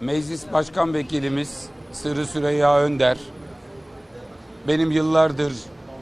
Meclis Başkan Vekilimiz Sırrı Süreyya Önder, benim yıllardır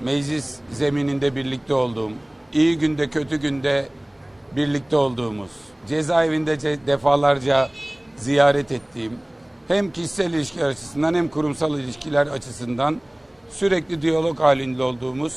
meclis zemininde birlikte olduğum, iyi günde kötü günde birlikte olduğumuz, cezaevinde ce- defalarca ziyaret ettiğim, hem kişisel ilişkiler açısından hem kurumsal ilişkiler açısından sürekli diyalog halinde olduğumuz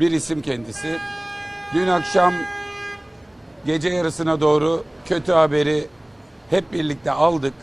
bir isim kendisi. Dün akşam gece yarısına doğru kötü haberi hep birlikte aldık.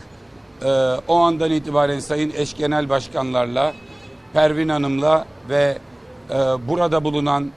Ee, o andan itibaren Sayın Eş Genel Başkanlarla, Pervin Hanım'la ve e, burada bulunan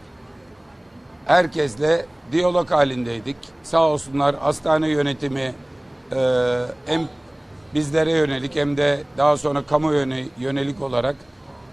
herkesle diyalog halindeydik. Sağ olsunlar hastane yönetimi e, hem bizlere yönelik hem de daha sonra kamu yöne- yönelik olarak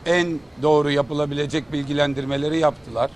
en doğru yapılabilecek bilgilendirmeleri yaptılar.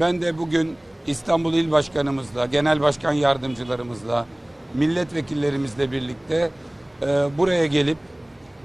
Ben de bugün İstanbul İl Başkanımızla, Genel Başkan Yardımcılarımızla, milletvekillerimizle birlikte e, buraya gelip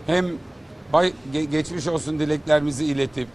hem bay- ge- geçmiş olsun dileklerimizi iletip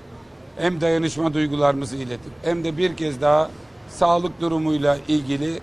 hem dayanışma duygularımızı iletip hem de bir kez daha sağlık durumuyla ilgili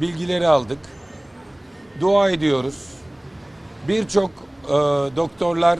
bilgileri aldık. Dua ediyoruz. Birçok e, doktorlar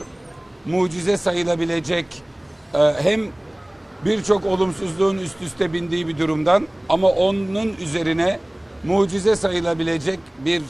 mucize sayılabilecek e, hem birçok olumsuzluğun üst üste bindiği bir durumdan ama onun üzerine mucize sayılabilecek bir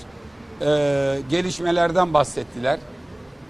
e, gelişmelerden bahsettiler.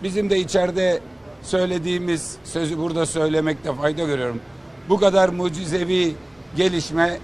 Bizim de içeride söylediğimiz sözü burada söylemekte fayda görüyorum. Bu kadar mucizevi gelişme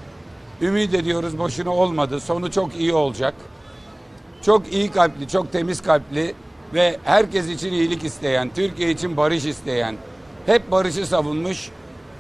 ümit ediyoruz boşuna olmadı. Sonu çok iyi olacak. Çok iyi kalpli, çok temiz kalpli ve herkes için iyilik isteyen, Türkiye için barış isteyen, hep barışı savunmuş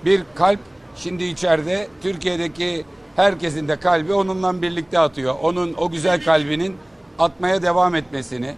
bir kalp şimdi içeride Türkiye'deki herkesin de kalbi onunla birlikte atıyor. Onun o güzel kalbinin atmaya devam etmesini,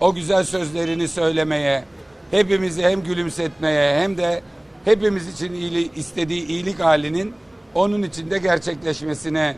o güzel sözlerini söylemeye, hepimizi hem gülümsetmeye hem de hepimiz için iyili, istediği iyilik halinin onun içinde gerçekleşmesine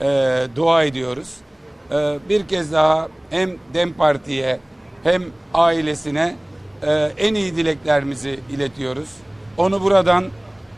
e, dua ediyoruz. Ee, bir kez daha hem Dem Parti'ye hem ailesine e, en iyi dileklerimizi iletiyoruz. Onu buradan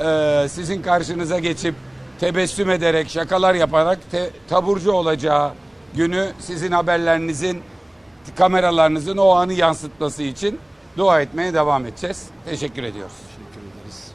e, sizin karşınıza geçip tebessüm ederek, şakalar yaparak te, taburcu olacağı günü sizin haberlerinizin, kameralarınızın o anı yansıtması için dua etmeye devam edeceğiz. Teşekkür ediyoruz. Teşekkür ederiz.